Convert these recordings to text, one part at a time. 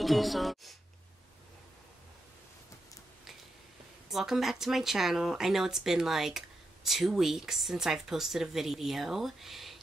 Welcome back to my channel. I know it's been like two weeks since I've posted a video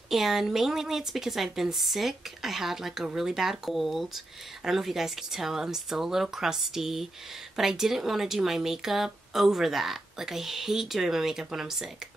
and mainly it's because I've been sick. I had like a really bad cold. I don't know if you guys can tell, I'm still a little crusty, but I didn't want to do my makeup over that. Like I hate doing my makeup when I'm sick.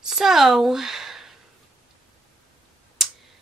So,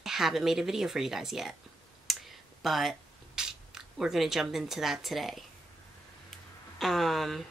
I haven't made a video for you guys yet, but we're going to jump into that today. Um,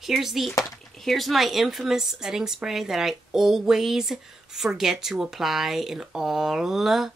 here's the here's my infamous setting spray that I always forget to apply in all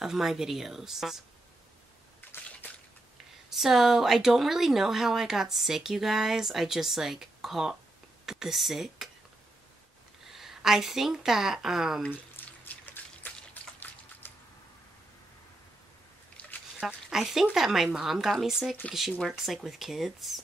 of my videos. So, I don't really know how I got sick, you guys. I just, like, caught the sick. I think that, um... I think that my mom got me sick because she works, like, with kids.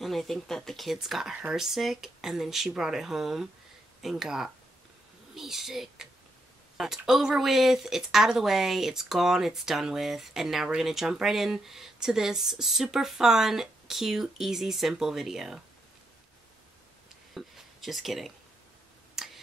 And I think that the kids got her sick, and then she brought it home and got me sick. It's over with, it's out of the way, it's gone, it's done with, and now we're going to jump right in to this super fun, cute, easy, simple video. Just kidding.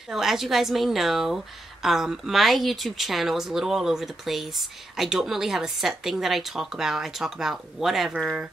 So as you guys may know, um, my YouTube channel is a little all over the place. I don't really have a set thing that I talk about. I talk about whatever,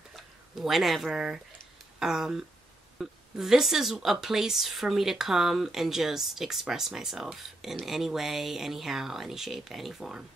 whenever. Um, this is a place for me to come and just express myself in any way, anyhow, any shape, any form.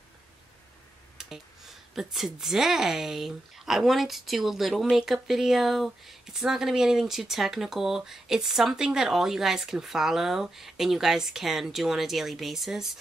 But today, I wanted to do a little makeup video. It's not going to be anything too technical. It's something that all you guys can follow and you guys can do on a daily basis.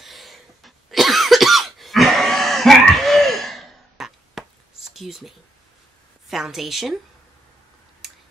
Excuse me. Foundation,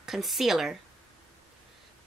concealer,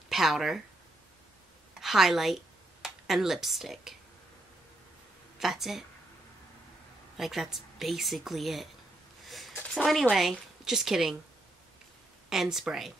powder, highlight, and lipstick. That's it. Like, that's basically it. So anyway, just kidding. And spray.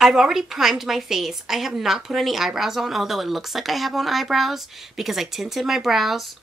I've already primed my face. I have not put any eyebrows on, although it looks like I have on eyebrows because I tinted my brows.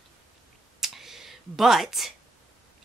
But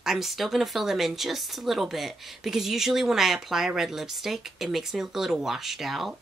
I'm still going to fill them in just a little bit because usually when I apply a red lipstick, it makes me look a little washed out.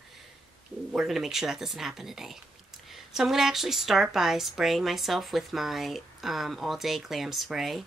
We're going to make sure that doesn't happen today. So I'm going to actually start by spraying myself with my um, All Day Glam Spray.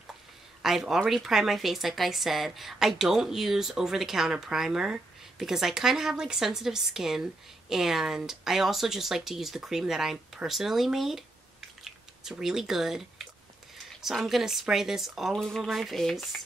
I've already primed my face, like I said. I don't use over-the-counter primer because I kind of have like sensitive skin and I also just like to use the cream that I personally made. It's really good. So I'm going to spray this all over my face.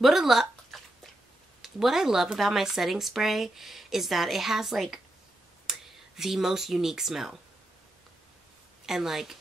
But a lot what I love about my setting spray is that it has like the most unique smell. And like,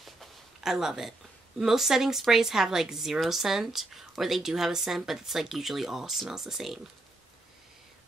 I love it. Most setting sprays have like zero scent, or they do have a scent, but it's like usually all smells the same.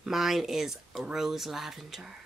Mine is rose lavender.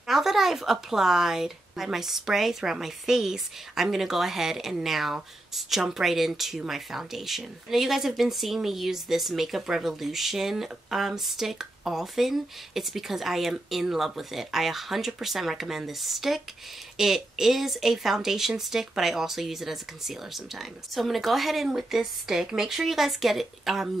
Now that I've applied my spray throughout my face, I'm going to go ahead and now jump right into my foundation. I know you guys have been seeing me use this Makeup Revolution um, stick often. It's because I am in love with it. I 100% recommend this stick. It is a foundation stick, but I also use it as a concealer sometimes. So I'm going to go ahead in with this stick. Make sure you guys get it um,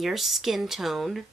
your skin tone.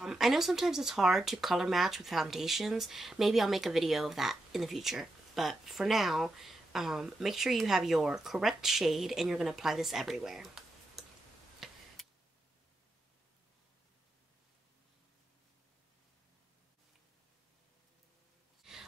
Um, I know sometimes it's hard to color match with foundations. Maybe I'll make a video of that in the future. But for now, um, make sure you have your correct shade and you're going to apply this everywhere.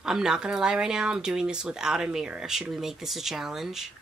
I'm not going to lie right now, I'm doing this without a mirror. Should we make this a challenge?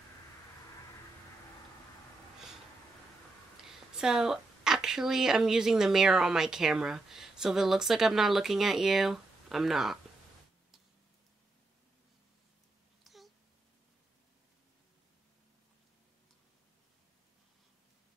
So, actually, I'm using the mirror on my camera. So if it looks like I'm not looking at you, I'm not.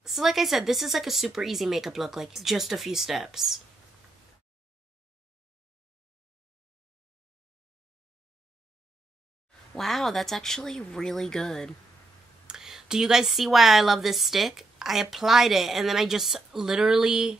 So like I said, this is like a super easy makeup look, like just a few steps. Wow, that's actually really good. Do you guys see why I love this stick? I applied it and then I just literally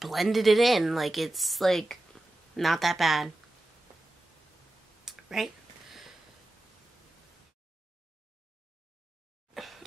blended it in. Like it's like not that bad. right?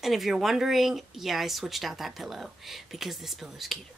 And if you're wondering, yeah, I switched out that pillow because this pillow is cuter.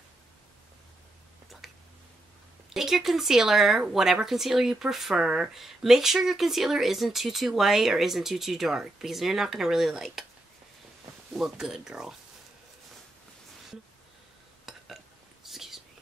Take your concealer, whatever concealer you prefer. Make sure your concealer isn't too too white or isn't too too dark because you're not going to really like look good, girl. Excuse me.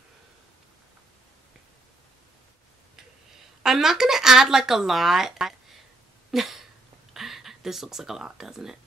I'm not going to add like a lot. this looks like a lot, doesn't it?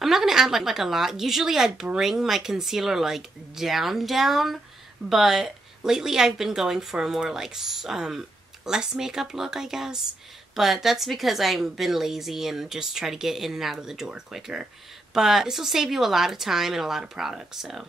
I'm not going to add like, like a lot. Usually I bring my concealer like down down, but lately I've been going for a more like um, less makeup look, I guess. But that's because I've been lazy and just try to get in and out of the door quicker. But this will save you a lot of time and a lot of product. So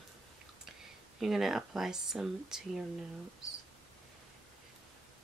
you're going to apply some to your nose.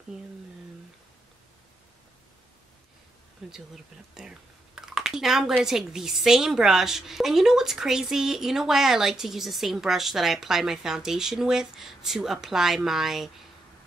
And then I'm going to do a little bit up there. Now I'm going to take the same brush. And you know what's crazy? You know why I like to use the same brush that I applied my foundation with to apply my...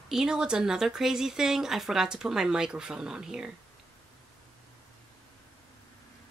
You know what's another crazy thing? I forgot to put my microphone on here.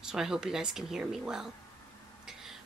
So I hope you guys can hear me well.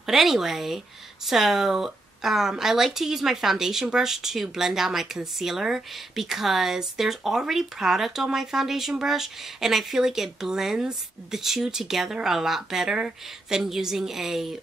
But anyway, so um, I like to use my foundation brush to blend out my concealer because there's already product on my foundation brush and I feel like it blends the two together a lot better than using a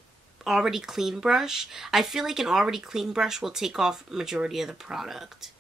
already clean brush. I feel like an already clean brush will take off majority of the product.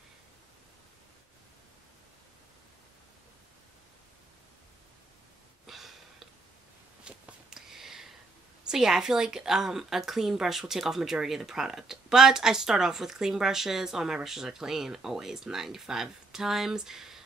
So yeah, I feel like um, a clean brush will take off majority of the product. But I start off with clean brushes. All my brushes are clean, always 95 times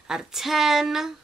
out of 10.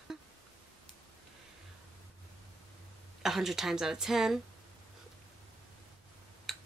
100 times out of 10.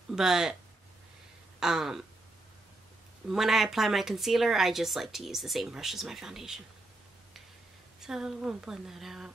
But um, when I apply my concealer, I just like to use the same brush as my foundation. So I'm going to blend that out.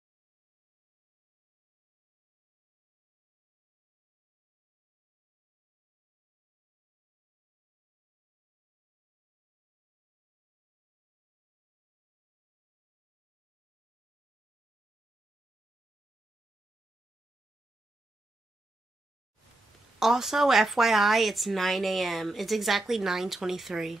Also, FYI, it's 9 a.m. It's exactly 9.23.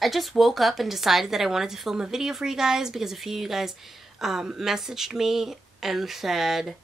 I just woke up and decided that I wanted to film a video for you guys because a few of you guys um, messaged me and said,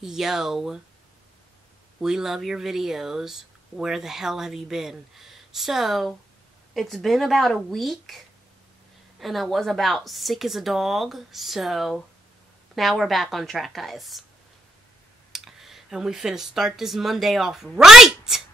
Yo, we love your videos. Where the hell have you been? So, it's been about a week and I was about sick as a dog. So, now we're back on track, guys. And we finna start this Monday off right!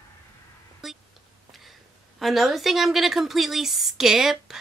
Another thing I'm gonna completely skip,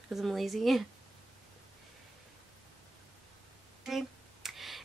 because I'm lazy,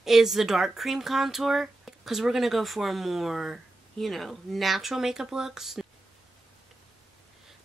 is the dark cream contour. Because we're gonna go for a more, you know, natural makeup looks.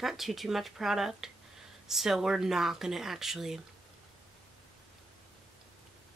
Not too, too much product. So we're not gonna actually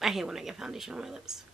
I hate when I get foundation on my lips.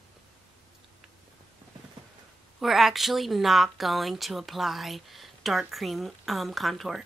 We're actually not going to apply dark cream um, contour.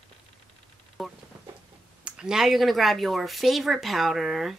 Now you're going to grab your favorite powder.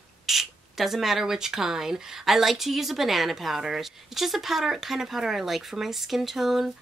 Doesn't matter which kind. I like to use a banana powder. It's just a powder, kind of powder I like for my skin tone.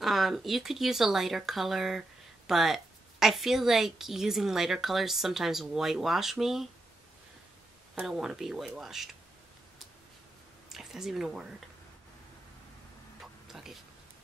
Um, you could use a lighter color, but I feel like using lighter colors sometimes whitewash me. I don't want to be whitewashed. If that's even a word.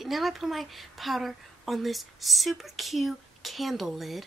Now I put my powder on this super cute candle lid.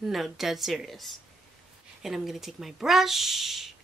No, dead serious. And I'm going to take my brush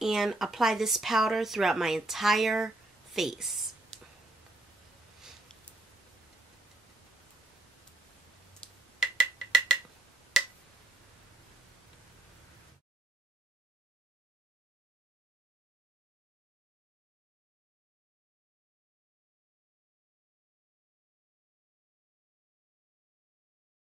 and apply this powder throughout my entire face.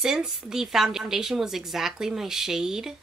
Since the foundation was exactly my shade,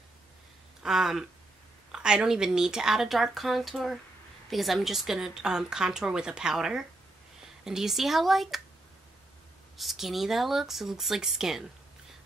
um, I don't even need to add a dark contour because I'm just going to um, contour with a powder. And do you see how like skinny that looks? It looks like skin.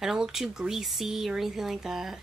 I don't look too greasy or anything like that.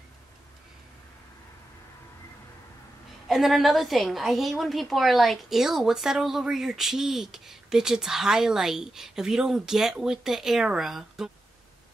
And then another thing, I hate when people are like, ew, what's that all over your cheek? Bitch, it's highlight. If you don't get with the era,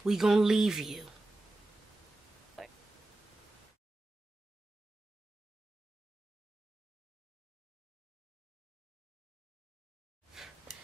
we gonna leave you.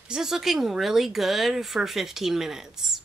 This is looking really good for 15 minutes.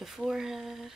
The forehead.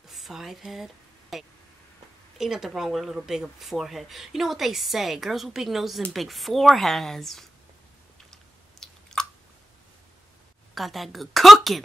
The five head. Ain't nothing wrong with a little big forehead. You know what they say? Girls with big noses and big foreheads. Got that good cooking.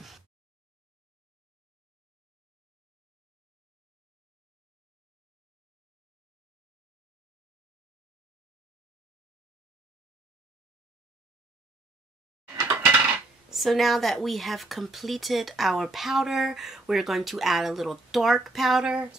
So now that we have completed our powder, we're going to add a little dark powder.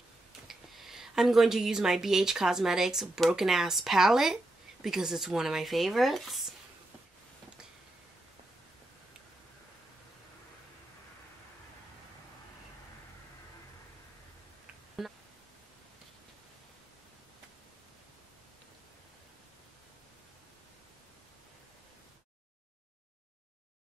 I'm going to use my BH Cosmetics Broken Ass palette because it's one of my favorites.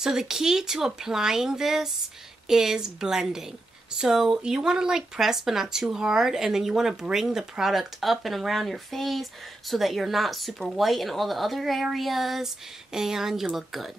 So the key to applying this is blending. So you want to like press but not too hard and then you want to bring the product up and around your face so that you're not super white in all the other areas and you look good.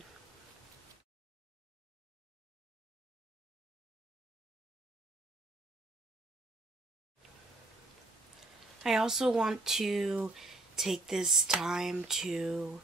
I also want to take this time to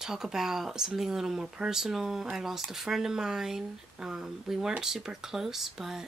talk about something a little more personal. I lost a friend of mine. Um, we weren't super close, but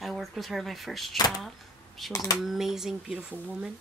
I worked with her my first job. She was an amazing, beautiful woman.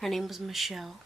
Her name was Michelle.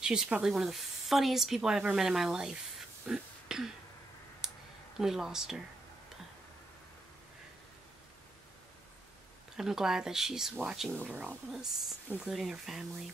She was probably one of the funniest people I ever met in my life. we lost her. But I'm glad that she's watching over all of us, including her family.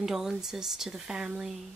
Condolences to the family,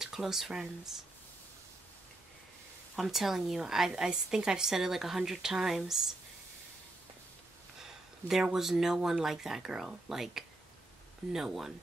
to close friends. I'm telling you, I, I think I've said it like a hundred times. There was no one like that girl. Like, no one.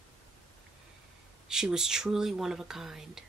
She was truly one of a kind.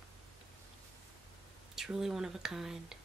Truly one of a kind.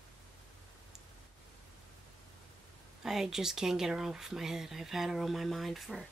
I just can't get her off my head. I've had her on my mind for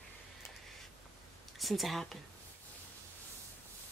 since it happened.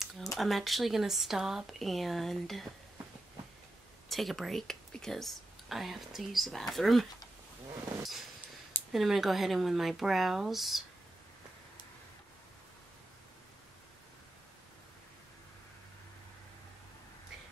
So I'm actually going to stop and take a break because I have to use the bathroom. Then I'm going to go ahead and with my brows.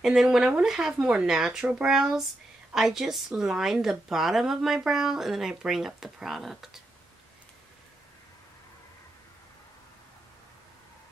And then when I want to have more natural brows, I just line the bottom of my brow and then I bring up the product.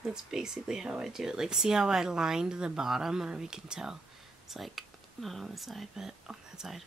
That's basically how I do it. Like, see how I lined the bottom? If you can tell. It's like, not on the side, but on that side.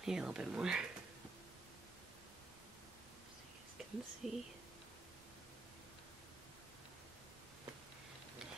Here a little bit more. So you guys can see.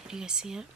Do you guys see it?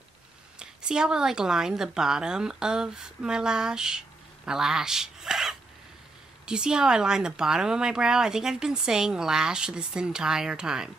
See how I like lined the bottom of my lash? My lash. Do you see how I lined the bottom of my brow? I think I've been saying lash this entire time.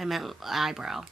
I meant eyebrow.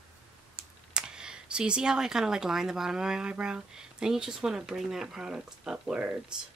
So you see how I kind of like line the bottom of my eyebrow? Then you just want to bring that product upwards.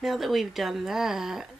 Now that we've done that,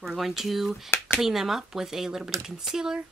we're going to clean them up with a little bit of concealer,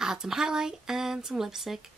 add some highlight, and some lipstick.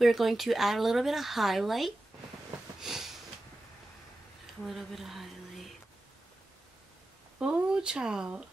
We're going to add a little bit of highlight. A little bit of highlight. Oh, child.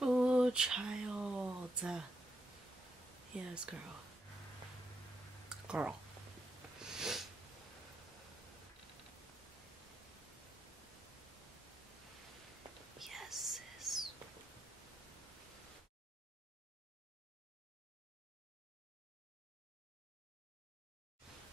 Oh, child. Yes, girl. Girl.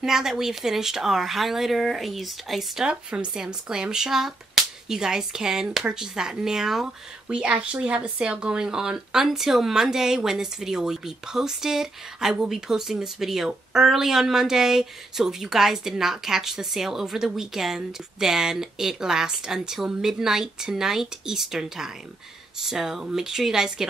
Now that we've finished our highlighter, I used Iced Up from Sam's Glam Shop. You guys can purchase that now. We actually have a sale going on until Monday when this video will be posted. I will be posting this video early on Monday. So if you guys did not catch the sale over the weekend, then it lasts until midnight tonight Eastern time. So make sure you guys get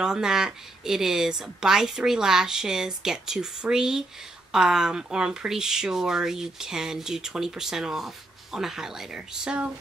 on that. It is buy three lashes, get two free um, or I'm pretty sure you can do 20% off on a highlighter. So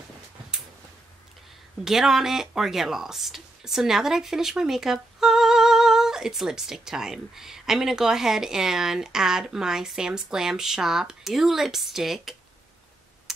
get on it or get lost. So now that I've finished my makeup, ah, it's lipstick time. I'm going to go ahead and add my Sam's Glam Shop new lipstick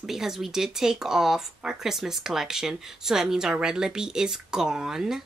because we did take off our Christmas collection. So that means our red lippy is gone.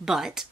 But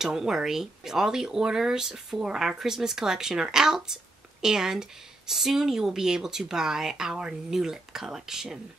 don't worry. All the orders for our Christmas collection are out and soon you will be able to buy our new lip collection.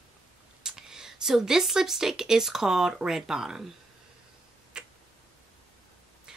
So this lipstick is called Red Bottom.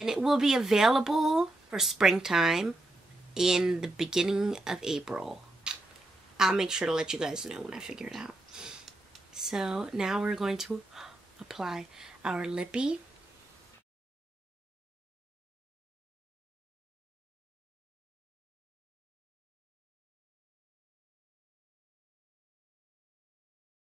And it will be available for springtime in the beginning of April. I'll make sure to let you guys know when I figure it out. So now we're going to apply our lippy.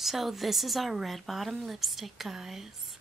So this is our red bottom lipstick, guys.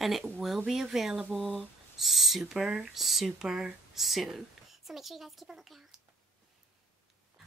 And it will be available super, super soon. So make sure you guys keep a lookout.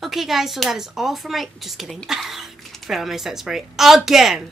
Okay, guys, so that is all for my... Just kidding. Forgot my set spray. Again!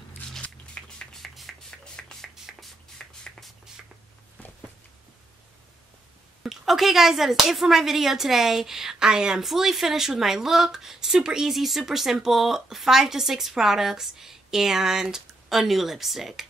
Okay guys, that is it for my video today. I am fully finished with my look. Super easy, super simple. Five to six products and a new lipstick.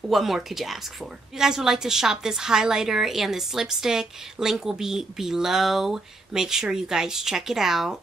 What more could you ask for? If you guys would like to shop this highlighter and this lipstick, link will be below. Make sure you guys check it out.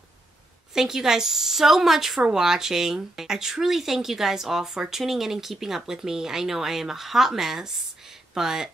Thank you guys so much for watching. I truly thank you guys all for tuning in and keeping up with me. I know I am a hot mess, but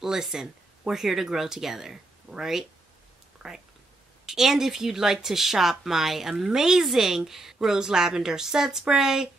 listen, we're here to grow together, right? Right. And if you'd like to shop my amazing Rose Lavender Set Spray,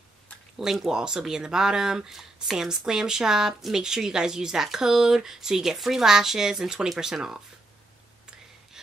link will also be in the bottom. Sam's Glam Shop. Make sure you guys use that code so you get free lashes and 20% off.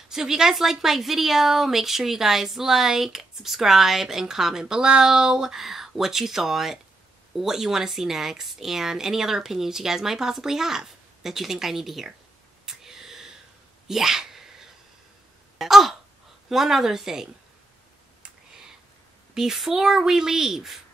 So if you guys liked my video, make sure you guys like, subscribe, and comment below what you thought, what you want to see next, and any other opinions you guys might possibly have that you think I need to hear. Yeah. Oh, one other thing. Before we leave,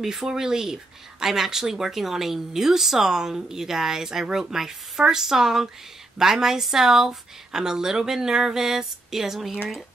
before we leave, I'm actually working on a new song, you guys. I wrote my first song by myself. I'm a little bit nervous. You guys want to hear it?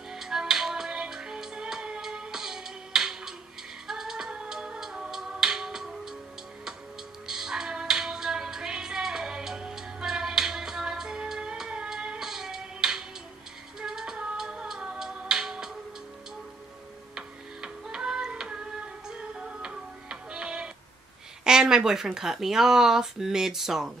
My boyfriend cut me off mid song.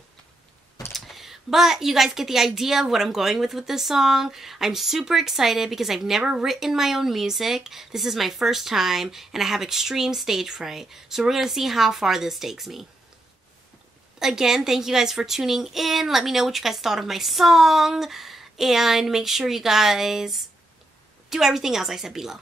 But you guys get the idea of what I'm going with with this song. I'm super excited because I've never written my own music. This is my first time and I have extreme stage fright. So we're going to see how far this takes me. Again, thank you guys for tuning in. Let me know what you guys thought of my song and make sure you guys do everything else I said below.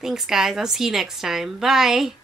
Thanks guys. I'll see you next time. Bye.